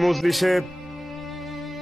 মজলিসে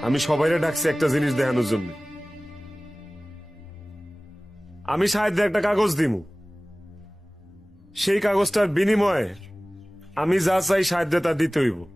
আমি সবাইরে ডাকছি একটা জিনিস দেখানোর জন্য। আমি সাহেবদের একটা কাগজ দিমু। সেই কাগজটার বিনিময়ে আমি যা চাই সাহেবদের তা দিতে হইব।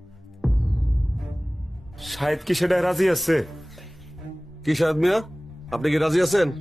সাহেব কি সেটা রাজি আছে? কি সাহেব মিয়া? আপনি কি রাজি আছেন?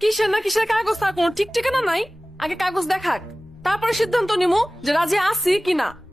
কিসের না কিসের কাগজ তার কোনো ঠিক ঠিকানা নাই? আগে কাগজ দেখাক। তারপরে সিদ্ধান্ত নিমু যে রাজি আছি কি না।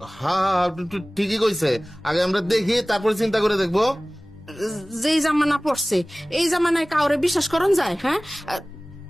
হ্যাঁ ঠিকই কইছে। আগে আমরা দেখি তারপরে চিন্তা করে দেখব। যেই জামানা পড়ছে এই জামানায় কাউরে বিশ্বাস করন যায় হ্যাঁ?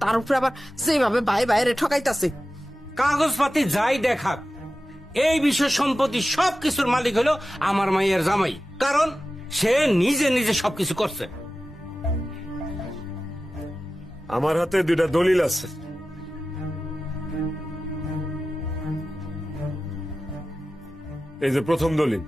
তার উপরে আবার যেভাবে ভাই বাইরে ঠকাইতাছে। কাগজপাতি যাই দেখাক এই বিষয় সম্পত্তি সবকিছুর মালিক হলো আমার মাইয়ের জামাই। কারণ সে নিজে নিজে সবকিছু করছে। আমার হাতে দুইটা দলিল আছে। এই যে প্রথম দলিল।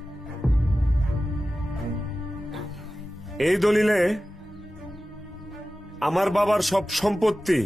এই দলিলে আমার বাবার সব সম্পত্তি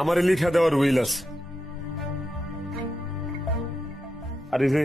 আমার লিখা দেওয়ার উইল আছে। আর এই যে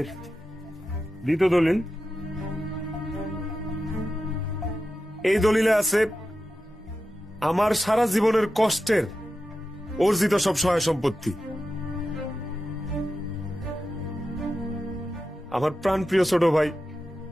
দ্বিতীয় দলিল, এই দলিলে আছে আমার সারা জীবনের কষ্টের অর্জিত সব সহায় সম্পত্তি। আমার প্রাণপ্রিয় ছোট ভাই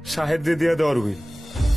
সাহেব দিয়ে দিয়ে দেওয়ার উইল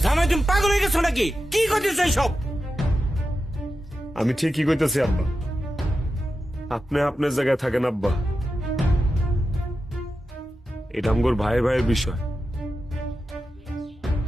জামাই তুমি পাগল হয়ে গেছো নাকি? কি করতেছো সব আমি ঠিকই কইতেছি আব্বা। আপনি আপনার জায়গায় থাকেন আব্বা। এটা আমগোর ভাই ভাইয়ের বিষয়।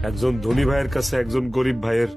একজন ধনী ভাইয়ের কাছে একজন গরিব ভাইয়ের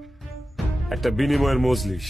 একটা বিনিময়ের মজলিস।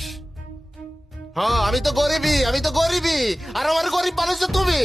হ্যাঁ আমি তো গরিবই আমি তো গরিবই। আর আমার গরিব মানুষ তুমি?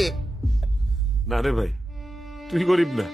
না রে ভাই তুই গরিব না।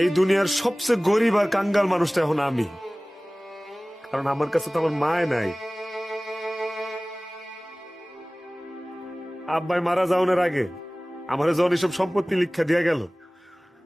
এই দুনিয়ার সবচেয়ে গরিব আর কাঙ্গাল মানুষটা এখন আমি। কারণ আমার কাছে তো আমার মায় নাই। আব্বাই মারা যাওয়ার আগে আমার যখন এসব সম্পত্তি লিখা দিয়া গেল,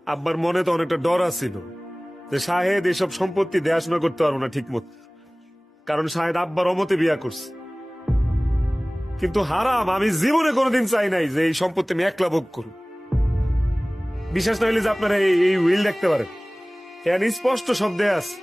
আব্বার মনে তো অনেকটা ডর আছিল যে শাহেদ এসব সম্পত্তি দেখাশোনা করতে পারব না ঠিক মতো কারণ শাহেদ আব্বার অমতে বিয়া করছে। কিন্তু হারাম, আমি জীবনে কোনোদিন চাই নাই যে এই সম্পত্তি আমি একলা ভোগ করব বিশেষ না হইলে যে আপনারা এই এই উইল দেখতে পারেন। এখানে স্পষ্ট শব্দে আছে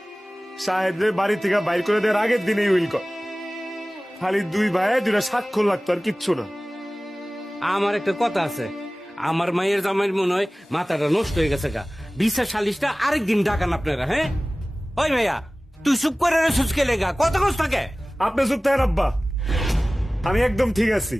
সাহেবদের বাড়ি থেকে বাইর করে দেওয়ার আগের দিন এই উইল কর। খালি দুই ভাই দুইটা স্বাক্ষর লাগতো আর কিচ্ছু না। আমার একটা কথা আছে। আমার মায়ের জামাইয়ের মনে হয় মাথাটা নষ্ট হয়ে গেছে গা। বিচার সালিশটা আরেকদিন ডাকান আপনারা হ্যাঁ? ওই মাইয়া তুই চুপ করে সুচকে লেগা কত কষ্ট থাকে? আপনি চুপ থাকেন আব্বা। আমি একদম ঠিক আছি।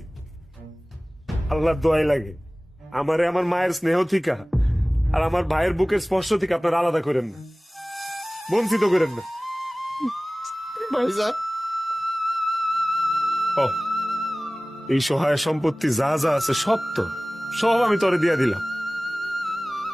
আল্লাহ দোয়াই লাগে। আমারে আমার মায়ের স্নেহ থিকা আর আমার ভাইয়ের বুকের স্পর্শ থেকে আপনারা আলাদা করেন। না বঞ্চিত করেন। না ভাইজান। ও এই সহায় সম্পত্তি যা যা আছে সব তো সব আমি তোরে দিয়া দিলাম।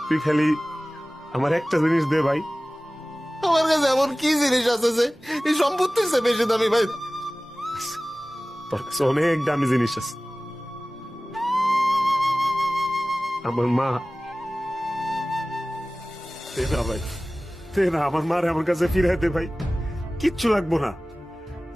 তুই খালি আমার একটা জিনিস দে ভাই। আমার কাছে এমন কি জিনিস আছে যে এই সম্পত্তির চেয়ে বেশি দামি ভাই? তোর কাছে অনেক দামি জিনিস আছে। আমার মা দে আমার মারে আমার কাছে ফিরাই দে ভাই। কিচ্ছু লাগবো না।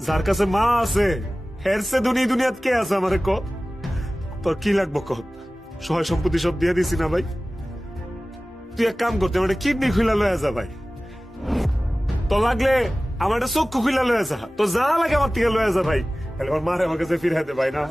যার কাছে মা আছে হেরসে দুনি দুনিয়াত কে আছে আমারে ক? তোর কি লাগবো ক? সহায় সম্পত্তি সব দিয়ে দিছি না ভাই। তুই এক কাম করতে আমার কিডনি খুলা লয়ে যা ভাই। তো লাগলে আমার একটা চক্ষু খুলা লয়ে যা। তো যা লাগে আমার থেকে লয়ে যা ভাই। তাহলে আমার মারে আমার কাছে ফিরাই দে ভাই না।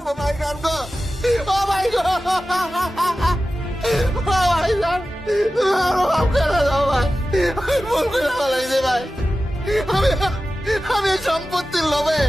আমি সম্পত্তির লোভে,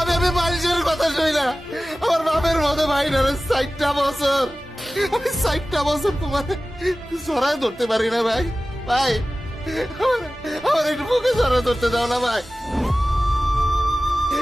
আমি আমি মানুষের কথা শুই না। আমার বাপের মতো ভাই না ষাটটা বছর, আমি ষাটটা বছর তোমার জড়ায় ধরতে পারি না ভাই। ভাই, আমার- একটু মুখে জড়ায় ধরতে দাও না ভাই।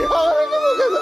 আমার একটু মুখে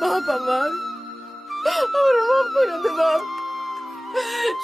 বাপ আমার আমার মাফ করে দে বাপ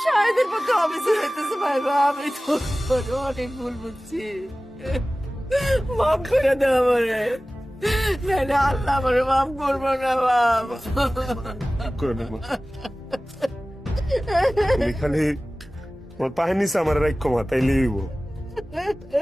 শাহেদের মতো অফিসে হইতেছে ভাই বাপ আমি তো অনেক ভুল বুঝছি মাফ করে দে আমারে নাহলে আল্লাহ আমারে মাফ করব না বাপ করে পাহে নিচে আমার কমা তাই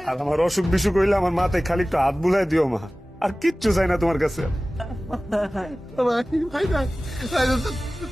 আর আমার অসুখ বিসুখ হইলে আমার মাথায় খালি একটু হাত বুলাই দিও মা। আর কিচ্ছু চাই না তোমার কাছে।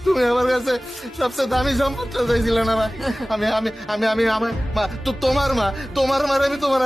তুমি আমার কাছে সবচেয়ে দামি সম্পদটা চাইছিলে না, ভাই। আমি আমি আমি আমি, আমার মা, তো তোমার মা, তোমার মার আমি তোমার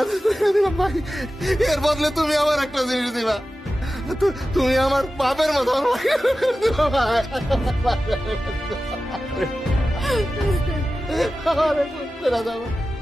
ভাই। এর বদলে তুমি আমার একটা জিনিস দিবা। তুমি আমার বাপের মতো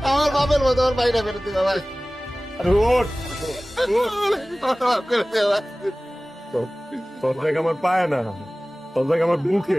আমার বাপের মতো আমার ভাইটা ফেরত দিবা ভাই। তোর- তোর আমার পায় না। তোর জায়গা আমার বুকে।